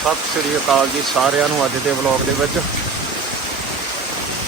ਸਤਿ ਸ੍ਰੀ ਅਕਾਲ ਜੀ ਸਾਰਿਆਂ ਨੂੰ ਅੱਜ ਦੇ ਵਲੌਗ ਦੇ ਵਿੱਚ।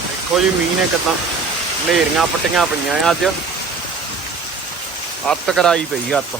ਦੇਖੋ ਜੀ, ਮੀਂਹ ਨੇ ਕਿਦਾਂ ਹਨੇਰੀਆਂ ਪੱਟੀਆਂ ਪਈਆਂ ਆ ਅੱਜ। ਅੱਤ ਕਰਾਈ ਪਈ ਅੱਤ।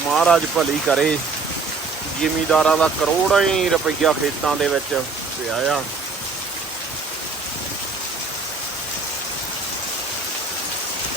ਮਹਾਰਾਜ ਭਲੀ ਕਰੇ, ਜ਼ਿਮੀਦਾਰਾਂ ਦਾ ਕਰੋੜਾਂ ਹੀ ਰੁਪਈਆ ਖੇਤਾਂ ਦੇ ਵਿੱਚ ਪਿਆ ਆ।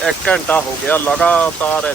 ਇੱਕ ਘੰਟਾ ਹੋ ਗਿਆ ਲਗਾਤਾਰ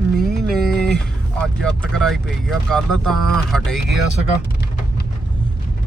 ਮੀਂਹ ਨੇ ਅੱਜ ਅੱਤ ਕਰਾਈ ਪਈ ਆ ਕੱਲ ਤਾਂ ਹਟੇ ਹੀ ਗਿਆ ਸੀਗਾ।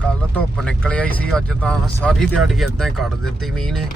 ਕੱਲ ਧੁੱਪ ਨਿਕਲਿਆ ਹੀ ਸੀ, ਅੱਜ ਤਾਂ ਸਾਰੀ ਦਿਹਾੜੀ ਇਦਾਂ ਹੀ ਕੱਢ ਦਿੱਤੀ ਮੀਂਹ ਨੇ।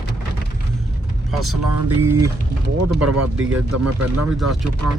ਫਸਲਾਂ ਦੀ ਬਹੁਤ ਬਰਬਾਦੀ ਹੈ ਜਿੱਦਾਂ ਮੈਂ ਪਹਿਲਾਂ ਵੀ ਦੱਸ ਚੁੱਕਾ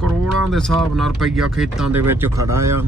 ਕਰੋੜਾਂ ਦੇ ਹਿਸਾਬ ਨਾਲ ਰੁਪਈਆ ਖੇਤਾਂ ਦੇ ਵਿੱਚ ਖੜਾ ਆ,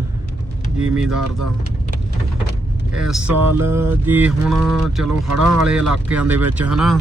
ਜ਼ਿਮੀਦਾਰ ਦਾ। ਇਸ ਸਾਲ ਜੇ ਹੁਣ ਚਲੋ ਹੜ੍ਹਾਂ ਵਾਲੇ ਇਲਾਕਿਆਂ ਦੇ ਵਿੱਚ ਹਨਾ,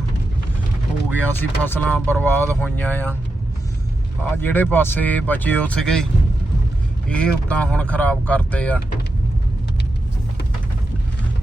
ਹੋ ਗਿਆ ਸੀ ਫਸਲਾਂ ਬਰਬਾਦ ਹੋਈਆਂ ਆ। ਆ ਜਿਹੜੇ ਪਾਸੇ ਬਚੇ ਹੋ ਸੀਗੇ ਇਹ ਉਦਾਂ ਹੁਣ ਖਰਾਬ ਕਰਤੇ ਆ।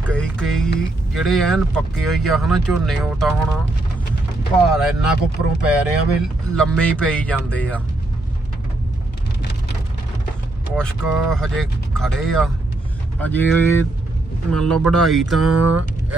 ਕਈ ਕਈ ਜਿਹੜੇ ਐਨ ਪੱਕੇ ਹੋਈ ਆ ਹਨਾ, ਝੋਨੇ ਉਹ ਤਾਂ ਹੁਣ ਭਾਰ ਇੰਨਾ ਕੁ ਉੱਪਰੋਂ ਪੈ ਰਿਹਾ ਵੀ ਲੰਮੇ ਹੀ ਪਈ ਜਾਂਦੇ ਆ। ਕੁਸ਼ਕ ਹਜੇ ਖੜੇ ਆ। ਹਜੇ ਮੰਨ ਲਓ ਵਢਾਈ ਤਾਂ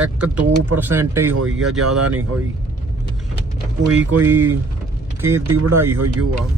1-2% ਹੀ ਹੋਈ ਆ, ਜ਼ਿਆਦਾ ਨਹੀਂ ਹੋਈ। ਕੋਈ ਕੋਈ ਖੇਤ ਦੀ ਵਢਾਈ ਹੋਈ ਓ ਆ।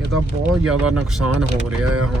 ਇਹ ਤਾਂ ਬਹੁਤ ਜ਼ਿਆਦਾ ਨੁਕਸਾਨ ਹੋ ਰਿਹਾ ਆ ਹੁਣ।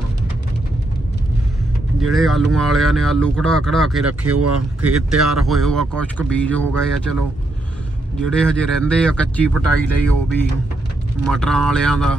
ਜਿਹੜੇ ਆਲੂਆਂ ਵਾਲਿਆਂ ਨੇ ਆਲੂ ਕਢਾ ਕਢਾ ਕੇ ਰੱਖੇ ਹੋ ਆ, ਖੇਤ ਤਿਆਰ ਹੋਏ ਹੋ ਆ, ਕੁਛ ਕੁ ਬੀਜ ਹੋ ਗਏ ਆ, ਚਲੋ। ਜਿਹੜੇ ਹਜੇ ਰਹਿੰਦੇ ਆ ਕੱਚੀ ਪਟਾਈ ਲਈ ਉਹ ਵੀ, ਮਟਰਾਂ ਵਾਲਿਆਂ ਦਾ।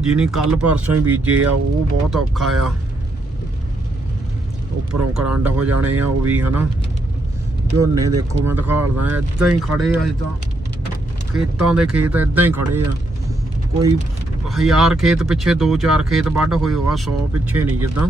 ਜਿਹਨੇ ਕੱਲ ਪਰਸੋਂ ਹੀ ਬੀਜੇ ਆ, ਉਹ ਬਹੁਤ ਔਖਾ ਆ। ਉੱਪਰੋਂ ਕਰੰਟ ਹੋ ਜਾਣੇ ਆ, ਉਹ ਵੀ, ਹਨਾ। ਝੋਨੇ ਦੇਖੋ, ਮੈਂ ਦਿਖਾਲਦਾ ਇਦਾਂ ਹੀ ਖੜੇ ਆ ਤਾਂ। ਖੇਤਾਂ ਦੇ ਖੇਤ ਇਦਾਂ ਹੀ ਖੜੇ ਆ। ਕੋਈ ਹਜ਼ਾਰ ਖੇਤ ਪਿੱਛੇ, ਦੋ ਚਾਰ ਖੇਤ ਵੱਢ ਹੋਏ ਹੋਆ 100 ਪਿੱਛੇ ਨਹੀਂ ਜਿੱਦਾਂ।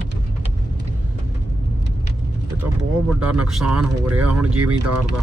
ਇਹ ਤਾਂ ਬਹੁਤ ਵੱਡਾ ਨੁਕਸਾਨ ਹੋ ਰਿਹਾ ਹੁਣ ਜ਼ਿਮੀਂਦਾਰ ਦਾ।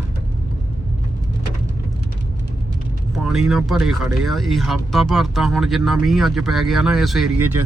ਪਾਣੀ ਨਾਲ ਭਰੇ ਖੜੇ ਆ। ਇਹ ਹਫਤਾ ਭਰ ਤਾਂ ਹੁਣ ਜਿੰਨਾ ਮੀਂਹ ਅੱਜ ਪੈ ਗਿਆ ਨਾ ਇਸ ਏਰੀਏ 'ਚ।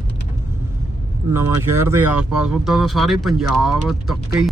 ਨਵਾਂ ਸ਼ਹਿਰ ਦੇ ਆਸ-ਪਾਸ, ਉਦਾਂ ਤਾਂ ਸਾਰੇ ਪੰਜਾਬ ਤੱਕ ਹੀ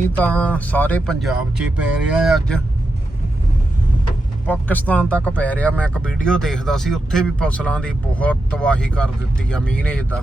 ਮੀਂਹ ਤਾਂ ਸਾਰੇ ਪੰਜਾਬ 'ਚ ਪੈ ਰਿਹਾ ਹੈ ਅੱਜ। ਪਾਕਿਸਤਾਨ ਤੱਕ ਪੈ ਰਿਹਾ। ਮੈਂ ਇੱਕ ਵੀਡੀਓ ਦੇਖਦਾ ਸੀ, ਉੱਥੇ ਵੀ ਫਸਲਾਂ ਦੀ ਬਹੁਤ ਤਬਾਹੀ ਕਰ ਦਿੱਤੀ ਆ ਮੀਂਹ ਨੇ ਜਿੱਦਾਂ।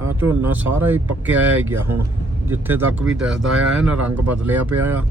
ਆ ਝੋਨਾ ਸਾਰਾ ਹੀ ਪੱਕਿਆ ਹੈ ਗਿਆ ਹੁਣ। ਜਿੱਥੇ ਤੱਕ ਵੀ ਦਿਸਦਾ ਆ ਇਹ ਨਾ ਰੰਗ ਬਦਲਿਆ ਪਿਆ ਆ।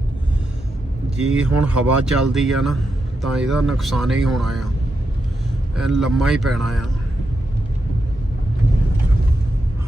ਜੀ ਹੁਣ ਹਵਾ ਚੱਲਦੀ ਆ ਨਾ, ਤਾਂ ਇਹਦਾ ਨੁਕਸਾਨ ਹੀ ਹੋਣਾ ਆ। ਇਹ ਲੰਮਾ ਹੀ ਪੈਣਾ ਆ।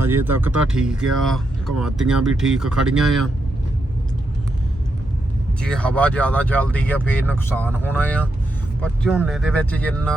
ਹਜੇ ਤੱਕ ਤਾਂ ਠੀਕ ਆ ਕਮਾਤੀਆਂ ਵੀ ਠੀਕ ਖੜੀਆਂ ਆ। ਜੇ ਹਵਾ ਜ਼ਿਆਦਾ ਚੱਲਦੀ ਆ, ਫੇਰ ਨੁਕਸਾਨ ਹੋਣਾ ਆ। ਪਰ ਝੋਨੇ ਦੇ ਵਿੱਚ ਜਿੰਨਾ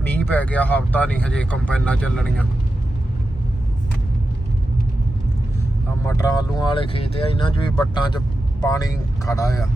ਮੀਂਹ ਪੈ ਗਿਆ, ਹਫਤਾ ਨਹੀਂ ਹਜੇ ਕੰਪਾਈਨਾਂ ਚੱਲਣੀਆਂ। ਆ ਮਟਰਾਂ ਆਲੂਆਂ ਵਾਲੇ ਖੇਤ ਆ, ਇਹਨਾਂ 'ਚ ਵੀ ਬੱਟਾਂ 'ਚ ਪਾਣੀ ਖੜਾ ਆ।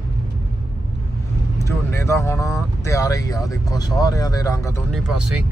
ਝੋਨੇ ਦਾ ਹੁਣ ਤਿਆਰ ਹੀ ਆ, ਦੇਖੋ ਸਾਰਿਆਂ ਦੇ ਰੰਗ ਦੋਨੇ ਪਾਸੇ।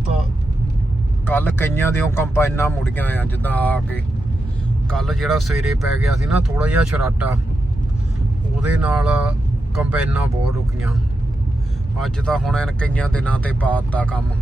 ਬਹੁਤ ਕੱਲ ਕਈਆਂ ਦਿਓ ਉਹ ਕੰਪਾਈਨਾਂ ਮੁੜੀਆਂ ਆ, ਜਿੱਦਾਂ ਆ ਕੇ ਕੱਲ ਜਿਹੜਾ ਸਵੇਰੇ ਪੈ ਗਿਆ ਸੀ ਨਾ ਥੋੜਾ ਜਿਹਾ ਸ਼ਰਾਟਾ, ਉਹਦੇ ਨਾਲ ਕੰਪਾਈਨਾਂ ਬਹੁਤ ਰੁਕੀਆਂ ਅੱਜ ਤਾਂ ਹੁਣ ਇਹਨਾਂ ਕਈਆਂ ਦਿਨਾਂ ਤੇ ਪਾਤਾ ਕੰਮ।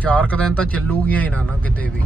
ਚਾਰ ਕੁ ਦਿਨ ਤਾਂ ਚੱਲੂਗੀਆਂ ਹੀ ਨਾ ਨਾ ਕਿਤੇ ਵੀ।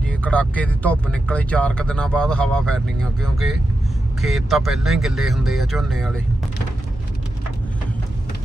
ਜੇ ਕੜਾਕੇ ਦੀ ਧੁੱਪ ਨਿਕਲੇ ਚਾਰ ਕੁ ਦਿਨਾਂ ਬਾਅਦ ਹਵਾ ਫੈਰਨੀ ਆ ਕਿਉਂਕਿ ਖੇਤ ਤਾਂ ਪਹਿਲਾਂ ਹੀ ਗਿੱਲੇ ਹੁੰਦੇ ਆ ਝੋਨੇ ਵਾਲੇ।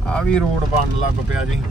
ਆ ਵੀ ਰੋਡ ਬਣਨ ਲੱਗ ਪਿਆ ਜੀ।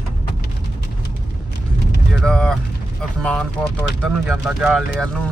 ਜਿਹੜਾ ਅਸਮਾਨਪੁਰ ਤੋਂ ਇੱਧਰ ਨੂੰ ਜਾਂਦਾ ਜਾਲ ਵੱਲ ਨੂੰ।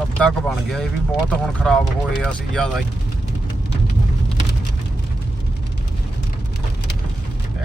ਹੱਦ ਤੱਕ ਬਣ ਗਿਆ, ਇਹ ਵੀ ਬਹੁਤ ਹੁਣ ਖਰਾਬ ਹੋਏ ਆ ਸੀ ਜ਼ਿਆਦਾ ਹੀ।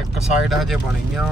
ਇੱਕ ਸਾਈਡ ਹਜੇ ਬਣੀਆਂ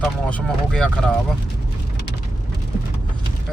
ਤਾਂ ਮੌਸਮ ਹੋ ਗਿਆ ਖਰਾਬ।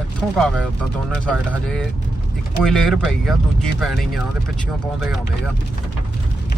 ਇੱਥੋਂ ਕਾ ਗਏ ਉਦਾਂ ਦੋਨੇ ਸਾਈਡ ਹਜੇ, ਇੱਕੋ ਹੀ ਲੇਅਰ ਪਈ ਆ, ਦੂਜੀ ਪੈਣੀ ਆ ਉਹਦੇ ਪਿੱਛੋਂ ਪਾਉਂਦੇ ਆਉਂਦੇ ਆ।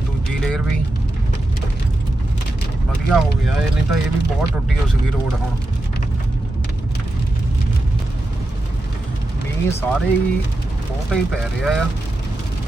ਦੂਜੀ ਲੇਅਰ ਵੀ ਵਧੀਆ ਹੋ ਗਿਆ ਇਹ, ਨਹੀਂ ਤਾਂ ਇਹ ਵੀ ਬਹੁਤ ਟੁੱਟੀ ਹੋ ਸੀਗੀ ਰੋਡ ਹੁਣ। ਮੀਂਹ ਸਾਰੇ ਹੀ ਬਹੁਤ ਹੀ ਪੈ ਰਿਹਾ ਆ।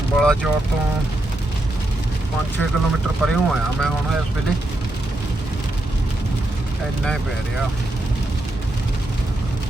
ਬੜਾ ਤੋਂ 5-6 ਕਿਲੋਮੀਟਰ ਪਰੇੋਂ ਆਇਆ ਮੈਂ ਹੁਣ ਇਸ ਵੇਲੇ। ਇੰਨਾ ਹੀ ਪੈ ਰਿਹਾ।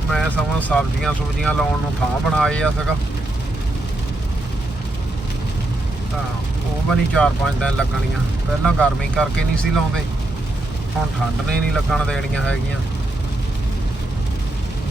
ਮੈਂ ਸਮਾਂ ਸਬਜ਼ੀਆਂ ਸੁਬਜ਼ੀਆਂ ਲਾਉਣ ਨੂੰ ਥਾਂ ਬਣਾਏ ਆ ਸਗਾ। ਤਾਂ ਉਹ ਬਣੀ 4-5 ਦਿਨ ਲੱਗਣੀਆਂ। ਪਹਿਲਾਂ ਗਰਮੀ ਕਰਕੇ ਨਹੀਂ ਸੀ ਲਾਉਂਦੇ। ਹੁਣ ਠੰਡ ਨੇ ਨਹੀਂ ਲੱਗਣ ਦੇਣੀਆਂ ਹੈਗੀਆਂ।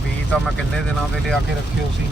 ਵੀ ਤਾਂ ਮੈਂ ਕਿੰਨੇ ਦਿਨਾਂ ਦੇ ਲਿਆ ਕੇ ਰੱਖਿਓ ਸੀ।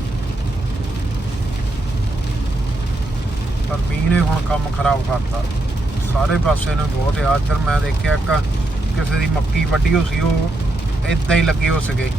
ਪਰ ਮੀਂਹ ਨੇ ਹੁਣ ਕੰਮ ਖਰਾਬ ਕਰਤਾ। ਸਾਰੇ ਪਾਸੇ ਨੂੰ ਬਹੁਤ ਆ ਚਰ ਮੈਂ ਦੇਖਿਆ ਇੱਕ ਕਿਸੇ ਦੀ ਮੱਕੀ ਵੱਢੀ ਹੋ ਸੀ, ਉਹ ਇਦਾਂ ਹੀ ਲੱਗੇ ਹੋ ਸਕੇ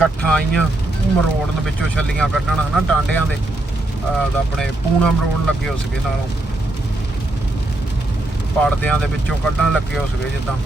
ਗੱਠਾਂ ਆਈਆਂ, ਮਰੋੜਨ ਵਿੱਚੋਂ ਛੱਲੀਆਂ ਕੱਢਣ ਹਨਾ ਟਾਂਡਿਆਂ ਦੇ। ਆਪਣੇ ਪੂਣਾ ਮਰੋੜਨ ਲੱਗੇ ਹੋ ਸਕੇ ਨਾਲੋਂ। ਪੜਦਿਆਂ ਦੇ ਵਿੱਚੋਂ ਕੱਢਣ ਲੱਗੇ ਹੋ ਸਕੇ ਜਿੱਦਾਂ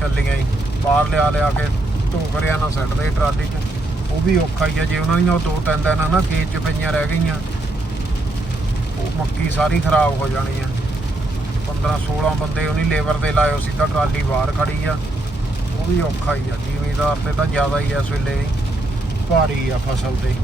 ਛੱਲੀਆਂ ਹੀ। ਬਾਹਰ ਲਿਆ ਲਿਆ ਕੇ ਟੋਕਰਿਆਂ ਨਾਲ ਸੱਟਦੇ ਟਰਾਲੀ 'ਚ। ਉਹ ਵੀ ਔਖਾ ਹੀ ਆ, ਜੇ ਉਹਨਾਂ ਦੀਆਂ ਦੋ ਤਿੰਨ ਦਿਨ ਨਾ ਖੇਤ 'ਚ ਪਈਆਂ ਰਹਿ ਗਈਆਂ, ਉਹ ਮੱਕੀ ਸਾਰੀ ਖਰਾਬ ਹੋ ਜਾਣੀ ਆ। 15 16 ਬੰਦੇ ਉਹਨੀ ਲੇਬਰ ਤੇ ਲਾਇਓ ਸੀ ਤਾਂ ਟਰਾਲੀ ਬਾਹਰ ਖੜੀ ਆ। ਉਹ ਵੀ ਔਖਾ ਹੀ ਆ, ਜ਼ਿਮੀਦਾਰ ਤੇ ਤਾਂ ਜ਼ਿਆਦਾ ਹੀ ਆ ਇਸ ਵੇਲੇ। ਭਾਰੀ ਆ ਫਸਲ ਤੇ।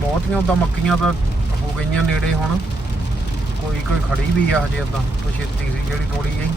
ਬਹੁਤੀਆਂ ਤਾਂ ਮੱਕੀਆਂ ਤਾਂ ਹੋ ਗਈਆਂ ਨੇੜੇ ਹੁਣ। ਕੋਈ ਖੜੀ ਵੀ ਆ ਹਜੇ ਉਦਾਂ ਪਛੇਤੀ ਸੀ ਜਿਹੜੀ ਥੋੜੀ ਜਿਹੀ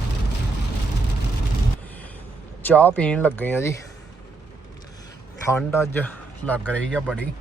ਚਾਹ ਪੀਣ ਲੱਗੇ ਆ ਜੀ। ਠੰਡ ਅੱਜ ਲੱਗ ਰਹੀ ਆ ਬੜੀ।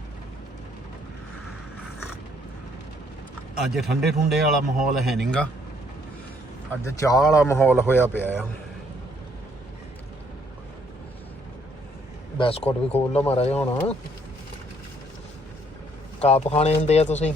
ਅੱਜ ਠੰਡੇ ਠੁੰਡੇ ਵਾਲਾ ਮਾਹੌਲ ਹੈ ਨਹੀਂਗਾ ਅੱਜ ਚਾਹ ਵਾਲਾ ਮਾਹੌਲ ਹੋਇਆ ਪਿਆ ਆ। ਬਿਸਕੁਟ ਵੀ ਖੋਲ ਲਓ ਮਹਾਰਾਜ ਹੁਣ। ਕਾਪ ਖਾਣੇ ਹੁੰਦੇ ਆ ਤੁਸੀਂ।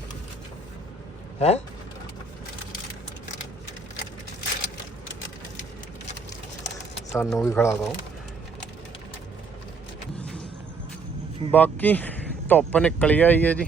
ਹੈ? ਸਾਨੂੰ ਵੀ ਖਿਲਾ ਦਿਓ ਬਾਕੀ ਧੁੱਪ ਨਿਕਲੀ ਆਈ ਹੈ ਜੀ।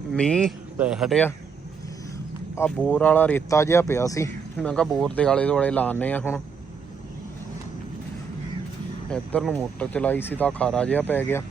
ਮੀਂਹ ਪੈ ਹਟਿਆ। ਆ ਬੋਰ ਵਾਲਾ ਰੇਤਾ ਜਿਹਾ ਪਿਆ ਸੀ। ਮੈਂ ਕਿਹਾ ਬੋਰ ਦੇ ਆਲੇ ਦੁਆਲੇ ਲਾਣੇ ਆ ਹੁਣ। ਇੱਧਰ ਨੂੰ ਮੋਟਰ ਚਲਾਈ ਸੀ ਤਾਂ ਖਾਰਾ ਜਿਹਾ ਪੈ ਗਿਆ।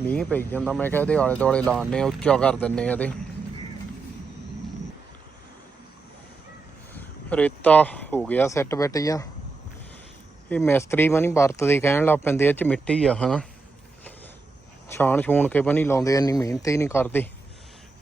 ਮੀਂਹ ਪਈ ਜਾਂਦਾ। ਮੈਂ ਕਿਹਾ ਇਹਦੇ ਆਲੇ ਦੁਆਲੇ ਲਾਣੇ ਆ ਉੱਚਾ ਕਰ ਦਿੰਨੇ ਆ ਇਹਦੇ। ਰੇਤਾ ਹੋ ਗਿਆ ਸੈੱਟ ਬੈਟ ਜਾਂ ਇਹ ਮਿਸਤਰੀ ਬਣੀ ਵਰਤਦੇ ਕਹਿਣ ਲੱਗ ਪੈਂਦੇ ਇਹ ਚ ਮਿੱਟੀ ਆ, ਹਨਾ। ਛਾਣ ਛੂਣ ਕੇ ਬਣੀ ਲਾਉਂਦੇ ਇੰਨੀ ਮਿਹਨਤ ਹੀ ਨਹੀਂ ਕਰਦੇ।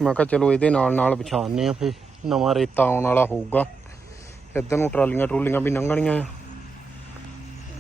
ਮੈਂ ਕਿਹਾ ਚਲੋ ਇਹਦੇ ਨਾਲ ਨਾਲ ਵਿਛਾਣੇ ਆ ਫੇ ਨਵਾਂ ਰੇਤਾ ਆਉਣ ਵਾਲਾ ਹੋਊਗਾ। ਇੱਧਰ ਨੂੰ ਟਰਾਲੀਆਂ ਟਰੂਲੀਆਂ ਵੀ ਲੰਘਣੀਆਂ ਆ।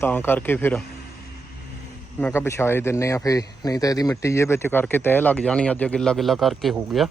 ਤਾਂ ਕਰਕੇ ਫਿਰ ਮੈਂ ਕਿਹਾ ਵਿਛਾਏ ਦਿੰਨੇ ਆ ਫੇ ਨਹੀਂ ਤਾਂ ਇਹਦੀ ਮਿੱਟੀ ਇਹ ਵਿੱਚ ਕਰਕੇ ਤਹਿ ਲੱਗ ਜਾਣੀ, ਅੱਜ ਗਿੱਲਾ ਗਿੱਲਾ ਕਰਕੇ ਹੋ ਗਿਆ।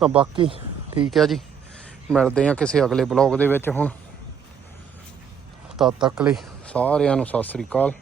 ਤਾਂ ਬਾਕੀ ਠੀਕ ਹੈ ਜੀ। ਮਿਲਦੇ ਆ ਕਿਸੇ ਅਗਲੇ ਬਲੌਗ ਦੇ ਵਿੱਚ ਹੁਣ। ਤਦ ਤੱਕ ਲਈ ਸਾਰਿਆਂ ਨੂੰ ਸਤਿ ਸ੍ਰੀ ਅਕਾਲ।